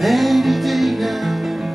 Any day now,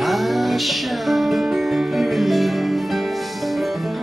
I shall be released.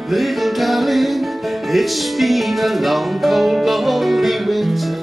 Little darling, it's been a long, cold, lonely winter.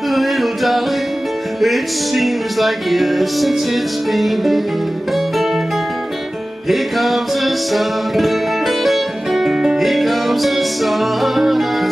Little darling, it seems like years since it's been here. Here comes the sun. Here comes the sun. I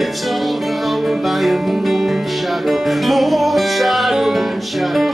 it's all over by a moon shadow, moon shadow, moon shadow.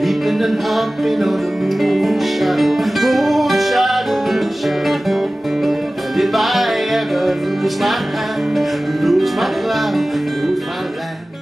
Leaping and hopping on the moon shadow, moon shadow, moon shadow. And if I ever lose my hand, lose my cloud, lose my land.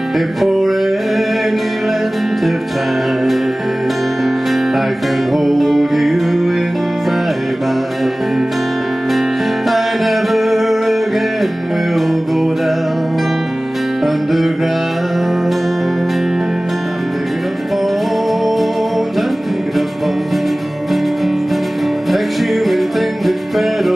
If for any length of time I can hold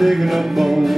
digging up bones.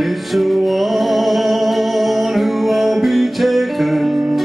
It's the one who won't be taken,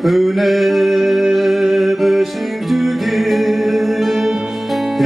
who never seems to give.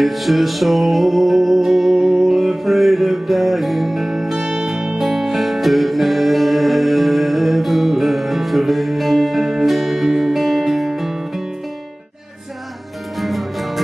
It's a soul afraid of dying that never learned to live.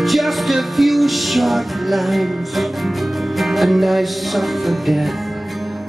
Just a few short lines, and I suffer death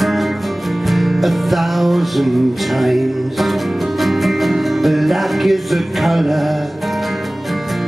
a thousand times. Black is the color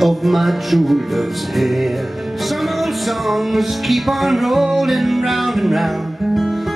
of my true love's hair. Some old songs keep on rolling round and round.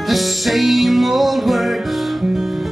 The same old words,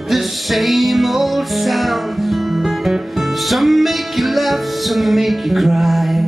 the same old sounds. Some make you laugh, some make you cry.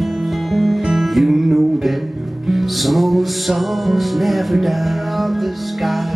Old songs never die the sky.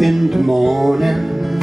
In the morning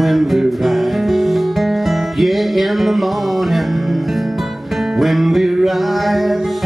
when we rise, yeah, in the morning when we rise,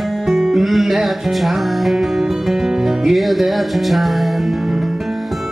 mm, that's the time, yeah, that's the time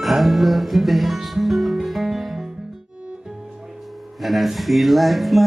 I love the best. And I feel like my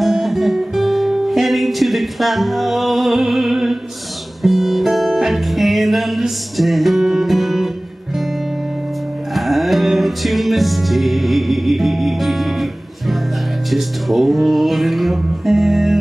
heading to the clouds. Understand. I'm too misty. Just holding your hand.